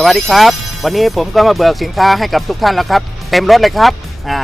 สวัสดีครับ วันนี้ผมก็มาเบิกสินค้าให้กับทุกท่านแล้วครับ เต็มรถเลยครับอ่า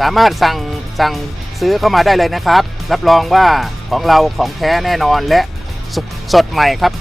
สามารถสั่งสั่งซื้อเข้ามาได้เลยนะครับ รับรองว่าของเราของแท้แน่นอนและสดสดใหม่ครับ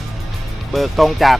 เบิกตรงจาก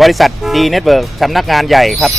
บริษัทดีเน็ตเบิร์กสำนักงานใหญ่ครับ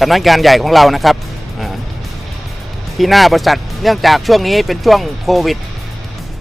สำนักงานใหญ่ของเรานะครับที่หน้าบริษัทเนื่องจากช่วงนี้เป็นช่วงโควิด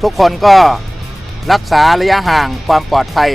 ทุกคนก็รักษาระยะห่างความปลอดภัย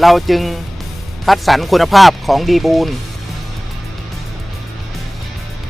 เราจึง คัดสรรคุณภาพของดีบูล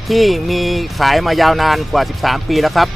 ที่มีขายมายาวนานกว่า 13 ปีแล้วครับ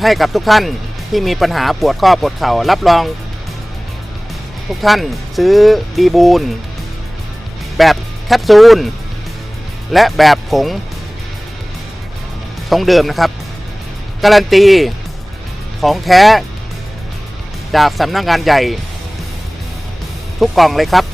ให้กับทุกท่านที่มีปัญหาปวดข้อปวดเข่ารับรอง ทุกท่านซื้อดีบูลแบบแคปซูล และแบบผงชงเดิมนะครับ การันตีของแท้จากสำนักงานใหญ่ ทุกกล่องเลยครับ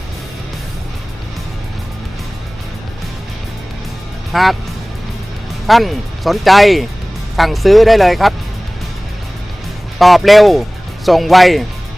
หากท่านสนใจสั่งซื้อได้เลยครับ ตอบเร็ว ส่งไว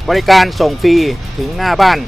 บริการส่งฟรีถึงหน้าบ้าน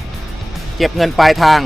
เก็บเงินปลายทาง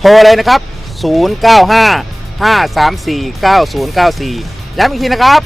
โทรเลยนะครับ 095 534 9094 ย้ำอีกทีนะครับ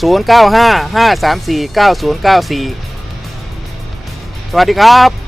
095 534 9094 สวัสดีครับ